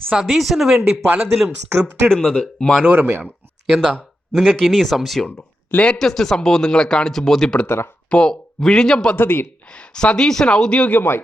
സതീശന് വേണ്ടി പലതിലും സ്ക്രിപ്റ്റ് ഇടുന്നത് മനോരമയാണ്. എന്താ? നിങ്ങൾക്ക് ഇനിയും സംശയമുണ്ടോ? ലേറ്റസ്റ്റ് സംഭവം നിങ്ങളെ കാണിച്ച് ബോധ്യപ്പെടുത്തരാം. ഇപ്പോൾ വിഴിഞ്ഞം പദ്ധതിയിൽ സതീശൻ ഔദ്യോഗികമായി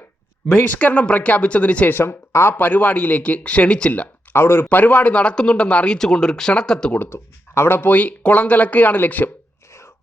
ബഹിഷ്കരണം പ്രഖ്യാപിച്ചതിന് ശേഷം ആ പരിപാടിയിലേക്ക് ക്ഷണിച്ചില്ല. അവിടെ ഒരു പരിപാടി നടക്കുന്നുണ്ടെന്ന് അറിയിച്ചുകൊണ്ട് ഒരു ക്ഷണക്കത്ത് കൊടുത്തു. അവിടെ പോയി കുളം കലക്കുകയാണ് ലക്ഷ്യം.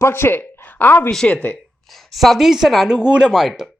പക്ഷേ ആ വിഷയത്തെ സതീശൻ അനുകൂലമായിട്ട്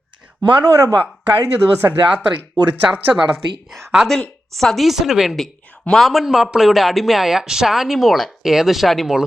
മനോരമ കഴിഞ്ഞ ദിവസം രാത്രി ഒരു ചർച്ച നടത്തി. അതിൽ സതീശന് വേണ്ടി മാമൻ മാപ്പിളയുടെ അടിമയായ ഷാനിമോളെ ഏത് ഷാനിമോൾ?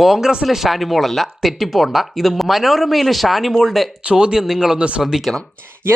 കോൺഗ്രസ്സിലെ ഷാനിമോളല്ല തെറ്റിപ്പോണ്ട. ഇത് മനോരമയിലെ ഷാനിമോളുടെ ചോദ്യം നിങ്ങളൊന്ന് ശ്രദ്ധിക്കണം.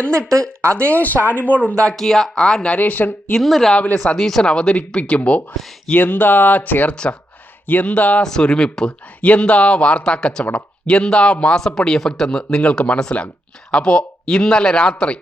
എന്നിട്ട് അതേ ഷാനിമോൾ ഉണ്ടാക്കിയ ആ നരേഷൻ ഇന്ന് രാവിലെ സതീശൻ അവതരിപ്പിക്കുമ്പോൾ എന്താ ചേർച്ച? എന്താ സ്വരുമിപ്പ്? എന്താ വാർത്താ കച്ചവടം? എന്താ മാസപ്പടി എഫക്റ്റ് എന്ന് നിങ്ങൾക്ക് മനസ്സിലാകും. അപ്പോൾ ഇന്നലെ രാത്രി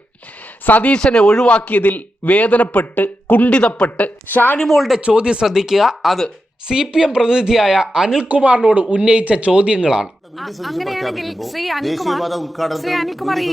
സതീശനെ ഒഴിവാക്കിയതിൽ വേദനപ്പെട്ട് കുണ്ഠിതപ്പെട്ട് ഷാനിമോളുടെ ചോദ്യം ശ്രദ്ധിക്കുക. അത് സി പി എം പ്രതിനിധിയായ അനിൽകുമാറിനോട് ഉന്നയിച്ച ചോദ്യങ്ങളാണ്. അങ്ങനെയാണെങ്കിൽ ശ്രീ അനിൽകുമാർ ശ്രീ അനിൽകുമാർ ഈ.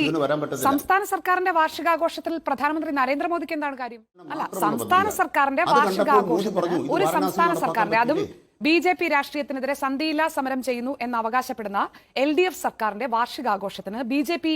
സംസ്ഥാന സർക്കാരിന്റെ വാർഷികാഘോഷത്തിൽ പ്രധാനമന്ത്രി നരേന്ദ്രമോദിക്ക് എന്താണ് കാര്യം? അല്ല സംസ്ഥാന സർക്കാരിന്റെ വാർഷികാഘോഷം വാർഷികാഘോഷത്തിന് ഒരു സംസ്ഥാന സർക്കാരിന്റെ അതും? ബി ജെ പി രാഷ്ട്രീയത്തിനെതിരെ സന്ധിയില്ലാ സമരം ചെയ്യുന്നു എന്ന് അവകാശപ്പെടുന്ന എൽ ഡി എഫ് സർക്കാരിന്റെ വാർഷികാഘോഷത്തിന് ബി ജെ പി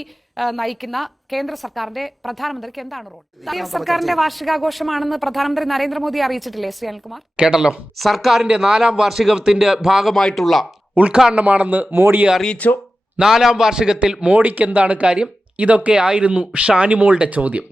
നയിക്കുന്ന കേന്ദ്ര സർക്കാരിന്റെ പ്രധാനമന്ത്രിക്ക് എന്താണ് റോൾ? എൽ ഡി എഫ് സർക്കാരിന്റെ വാർഷികാഘോഷമാണെന്ന് പ്രധാനമന്ത്രി നരേന്ദ്രമോദി അറിയിച്ചിട്ടില്ലേ ശ്രീ അനിൽകുമാർ? കേട്ടല്ലോ. സർക്കാരിന്റെ നാലാം വാർഷികത്തിന്റെ ഭാഗമായിട്ടുള്ള ഉദ്ഘാടനമാണെന്ന് മോഡിയെ അറിയിച്ചു. നാലാം വാർഷികത്തിൽ മോഡിക്ക് എന്താണ് കാര്യം? ഇതൊക്കെ ആയിരുന്നു ഷാനിമോളുടെ ചോദ്യം.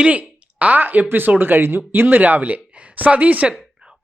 ഇനി ആ എപ്പിസോഡ് കഴിഞ്ഞു. ഇന്ന് രാവിലെ സതീശൻ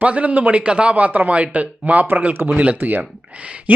പതിനൊന്ന് മണി കഥാപാത്രമായിട്ട് മാപ്രകൾക്ക് മുന്നിലെത്തുകയാണ്.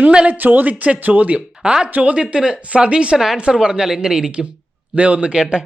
ഇന്നലെ ചോദിച്ച ചോദ്യം ആ ചോദ്യത്തിന് സതീശൻ ആൻസർ പറഞ്ഞാൽ എങ്ങനെ ഇരിക്കും ദേ ഒന്ന് കേട്ടെ.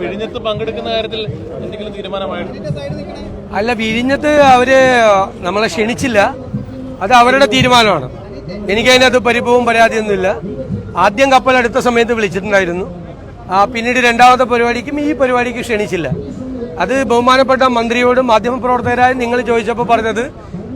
വിഴിഞ്ഞത്ത് പങ്കെടുക്കുന്ന കാര്യത്തിൽ എന്തെങ്കിലും തീരുമാനമായിട്ടുണ്ട്? അല്ല വിഴിഞ്ഞത്ത് അവർ നമ്മളെ ക്ഷണിച്ചില്ല. അത് അവരുടെ തീരുമാനമാണ്. എനിക്കതിനകത്ത് പരിഭവവും പരാതിയൊന്നുമില്ല. ആദ്യം കപ്പൽ അടുത്ത സമയത്ത് വിളിച്ചിട്ടുണ്ടായിരുന്നു. ആ, പിന്നീട് രണ്ടാമത്തെ പരിപാടിക്കും ഈ പരിപാടിക്ക് ക്ഷണിച്ചില്ല. അത് ബഹുമാനപ്പെട്ട മന്ത്രിയോടും മാധ്യമപ്രവർത്തകരായ നിങ്ങൾ ചോദിച്ചപ്പോൾ പറഞ്ഞത്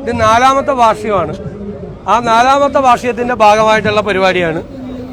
ഇത് നാലാമത്തെ വാർഷികമാണ്. ആ നാലാമത്തെ വാർഷികത്തിന്റെ ഭാഗമായിട്ടുള്ള പരിപാടിയാണ്.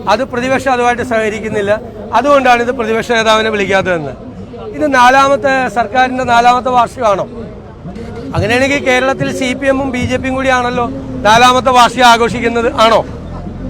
അത് പ്രതിപക്ഷം അതുമായിട്ട് സഹകരിക്കുന്നില്ല. അതുകൊണ്ടാണ് ഇത് പ്രതിപക്ഷ നേതാവിനെ വിളിക്കാത്തതെന്ന്. ഇത് നാലാമത്തെ സർക്കാരിന്റെ നാലാമത്തെ വാർഷികമാണോ? അങ്ങനെയാണെങ്കിൽ കേരളത്തിൽ സി പി എമ്മും ബി ജെ പിയും കൂടിയാണല്ലോ നാലാമത്തെ വാർഷിക ആഘോഷിക്കുന്നത് ആണോ?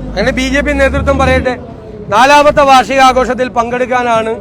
അങ്ങനെ ബി ജെ പി നേതൃത്വം പറയട്ടെ. നാലാമത്തെ വാർഷികാഘോഷത്തിൽ പങ്കെടുക്കാനാണ്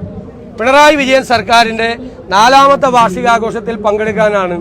പിണറായി വിജയൻ സർക്കാരിന്റെ നാലാമത്തെ വാർഷികാഘോഷത്തിൽ പങ്കെടുക്കാനാണ്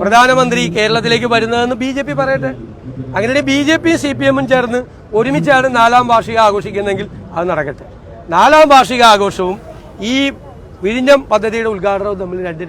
പ്രധാനമന്ത്രി കേരളത്തിലേക്ക് വരുന്നതെന്ന് ബി ജെ പി പറയട്ടെ. അങ്ങനെ ബി ജെ പിയും സി പി എമ്മും ചേർന്ന് ഒരുമിച്ചാണ് നാലാം വാർഷിക ആഘോഷിക്കുന്നതെങ്കിൽ അത് നടക്കട്ടെ. നാലാം വാർഷിക ആഘോഷവും ഈ വിഴിഞ്ഞം പദ്ധതിയുടെ ഉദ്ഘാടനവും തമ്മിൽ രണ്ട്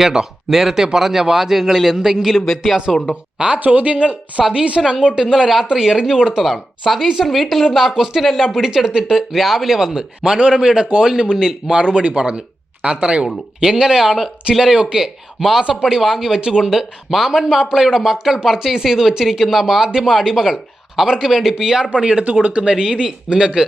കേട്ടോ? നേരത്തെ പറഞ്ഞ വാചകങ്ങളിൽ എന്തെങ്കിലും വ്യത്യാസമുണ്ടോ? ആ ചോദ്യങ്ങൾ സതീശൻ അങ്ങോട്ട് ഇന്നലെ രാത്രി എറിഞ്ഞു കൊടുത്തതാണ്. സതീശൻ വീട്ടിലിരുന്ന് ആ ക്വസ്റ്റ്യൻ എല്ലാം പിടിച്ചെടുത്തിട്ട് രാവിലെ വന്ന് മനോരമയുടെ കോലിന് മുന്നിൽ മറുപടി പറഞ്ഞു. അത്രയേ ഉള്ളൂ. എങ്ങനെയാണ് ചിലരെയൊക്കെ മാസപ്പടി വാങ്ങി വെച്ചുകൊണ്ട് മാമൻ മാപ്പിളയുടെ മക്കൾ പർച്ചേസ് ചെയ്ത് വെച്ചിരിക്കുന്ന മാധ്യമ അടിമകൾ അവർക്ക് വേണ്ടി പി ആർ പണി എടുത്തു കൊടുക്കുന്ന രീതി നിങ്ങൾക്ക്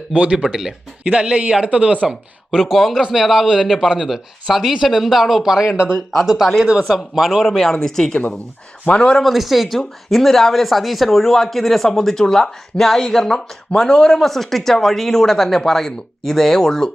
ബോധ്യപ്പെട്ടില്ലേ? ഇതല്ലേ ഈ അടുത്ത ദിവസം ഒരു കോൺഗ്രസ് നേതാവ് തന്നെ പറഞ്ഞത് സതീശൻ എന്താണോ പറയേണ്ടത് അത് തലേ ദിവസം മനോരമയാണ് നിശ്ചയിക്കുന്നതെന്ന് മനോരമ നിശ്ചയിച്ചു. ഇന്ന് രാവിലെ സതീശൻ ഒഴിവാക്കിയതിനെ സംബന്ധിച്ചുള്ള ന്യായീകരണം മനോരമ സൃഷ്ടിച്ച വഴിയിലൂടെ തന്നെ പറയുന്നു. ഇതേ ഉള്ളൂ.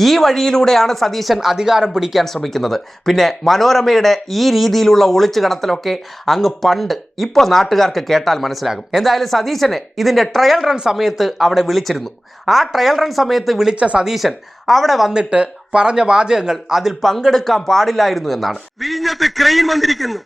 ഈ വഴിയിലൂടെയാണ് സതീശൻ അധികാരം പിടിക്കാൻ ശ്രമിക്കുന്നത്. പിന്നെ മനോരമയുടെ ഈ രീതിയിലുള്ള ഒളിച്ചു കടത്തലൊക്കെ അങ്ങ് പണ്ട് ഇപ്പോൾ നാട്ടുകാർക്ക് കേട്ടാൽ മനസ്സിലാകും. എന്തായാലും സതീശനെ ഇതിന്റെ ട്രയൽ റൺ സമയത്ത് അവിടെ വിളിച്ചിരുന്നു. ആ ട്രയൽ റൺ സമയത്ത് വിളിച്ച സതീശൻ അവിടെ വന്നിട്ട് പറഞ്ഞ വാചകങ്ങൾ അതിൽ പങ്കെടുക്കാൻ പാടില്ലായിരുന്നു എന്നാണ്. വിഴിഞ്ഞത്ത് ക്രെയിൻ വന്നിരിക്കുന്നു.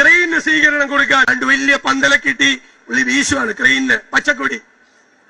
ക്രെയിന് സ്വീകരണം കൊടുക്കാൻ രണ്ട് വലിയ പന്തല കിട്ടി. പുള്ളി വീശുവാണ് ക്രെയിനിന് പച്ചക്കൊടി.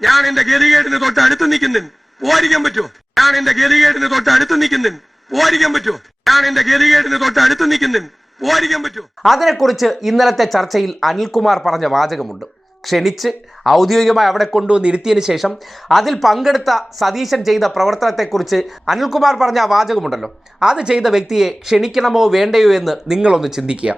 ഞാൻ എന്റെ ഗതികേടിന് തൊട്ട് അടുത്ത് നിൽക്കുന്നുണ്ട്. പോരിക്കാൻ പറ്റുമോ? ഞാൻ എന്റെ ഗതികേടിന് തൊട്ട് അടുത്ത് നിൽക്കുന്നുണ്ട്. പോരിക്കാൻ പറ്റുമോ? ഞാൻ എന്റെ ഗതികേടിന് തൊട്ട് അടുത്ത് നിൽക്കുന്നുണ്ട്. പോരിക്കാൻ പറ്റുമോ? അതിനെക്കുറിച്ച് ഇന്നലത്തെ ചർച്ചയിൽ അനിൽകുമാർ പറഞ്ഞ വാചകമുണ്ട്. ക്ഷണിച്ച് ഔദ്യോഗികമായി അവിടെ കൊണ്ടുവന്ന് ഇരുത്തിയതിന് ശേഷം അതിൽ പങ്കെടുത്ത സതീശൻ ചെയ്ത പ്രവർത്തനത്തെക്കുറിച്ച് അനിൽകുമാർ പറഞ്ഞ ആ വാചകമുണ്ടല്ലോ. അത് ചെയ്ത വ്യക്തിയെ ക്ഷണിക്കണമോ വേണ്ടയോ എന്ന് നിങ്ങളൊന്ന് ചിന്തിക്കുക.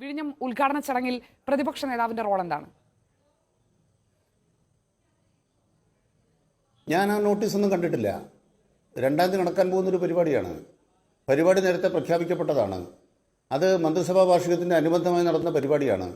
വിഴിഞ്ഞം ഉദ്ഘാടന ചടങ്ങിൽ പ്രതിപക്ഷ നേതാവിന്റെ റോൾ എന്താണ്? ഞാൻ ആ നോട്ടീസ് ഒന്നും കണ്ടിട്ടില്ല. രണ്ടാം തീയതി നടക്കാൻ പോകുന്നൊരു പരിപാടിയാണ്. പരിപാടി നേരത്തെ പ്രഖ്യാപിക്കപ്പെട്ടതാണ്. അത് മന്ത്രിസഭാ വാർഷികത്തിന്റെ അനുബന്ധമായി നടന്ന പരിപാടിയാണ്.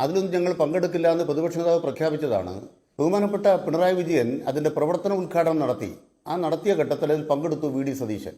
അതിലൊന്നും ഞങ്ങൾ പങ്കെടുക്കില്ല എന്ന് പ്രതിപക്ഷ നേതാവ് പ്രഖ്യാപിച്ചതാണ്. ബഹുമാനപ്പെട്ട പിണറായി വിജയൻ അതിന്റെ പ്രവർത്തന ഉദ്ഘാടനം നടത്തി. ആ നടത്തിയ ഘട്ടത്തിൽ അതിൽ പങ്കെടുത്തു വി ഡി സതീശൻ.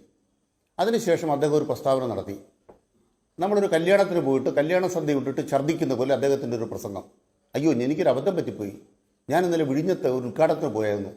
അതിനുശേഷം അദ്ദേഹം ഒരു പ്രസ്താവന നടത്തി. നമ്മളൊരു കല്യാണത്തിന് പോയിട്ട് കല്യാണ സദ്യ വിട്ടിട്ട് ഛർദ്ദിക്കുന്ന പോലെ അദ്ദേഹത്തിന്റെ ഒരു പ്രസംഗം. അയ്യോ എനിക്കൊരു അബദ്ധം പറ്റിപ്പോയി. ഞാൻ ഇന്നലെ വിഴിഞ്ഞത്ത് ഒരു ഉദ്ഘാടനത്തിന് പോയായിരുന്നു.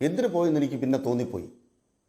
എന്തിനു പോയെന്ന് എനിക്ക് പിന്നെ തോന്നിപ്പോയി.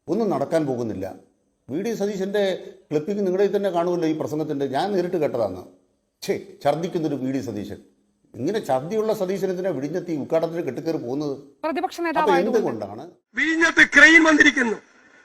ഒന്നും നടക്കാൻ പോകുന്നില്ല. വി ഡി സതീശന്റെ ക്ലിപ്പിംഗ് നിങ്ങളുടെ തന്നെ കാണുമല്ലോ ഈ പ്രസംഗത്തിന്റെ ഞാൻ നേരിട്ട് കേട്ടതാണ്. ഛേ ഛർദ്ദിക്കുന്നൊരു വി ഡി സതീശൻ. ഇങ്ങനെ ഛർദ്ദിയുള്ള എന്തിനാ വിഴിഞ്ഞത്ത് ഈ ഉദ്ഘാടനത്തിന് കെട്ടിക്കേറി പോകുന്നത്? പ്രതിപക്ഷ നേതാവ് എന്തുകൊണ്ടാണ്? വിഴിഞ്ഞത്ത് ക്രെയിൻ വന്നിരിക്കുന്നു.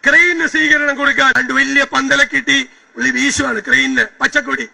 ക്രെയിന് സ്വീകരണം കൊടുക്കാൻ രണ്ട് വലിയ പന്തല കിട്ടി ഉള്ളി വീശുവാണ് ക്രെയിനിന് പച്ചക്കൊടി.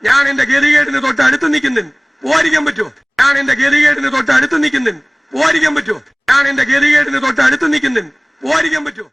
ഞാൻ എന്റെ ഗതികേടിന് തൊട്ട് അടുത്ത് നിൽക്കുന്നുണ്ട് പോരിക്കാൻ പറ്റുമോ? ഞാൻ എന്റെ ഗതികേടിന് തൊട്ട് അടുത്ത് നിൽക്കുന്നുണ്ട് പോരിക്കാൻ പറ്റുമോ? ഞാൻ എന്റെ ഗതികേടിന് തൊട്ട് അടുത്ത് നിൽക്കുന്നുണ്ട് പോരിക്കാൻ പറ്റുമോ?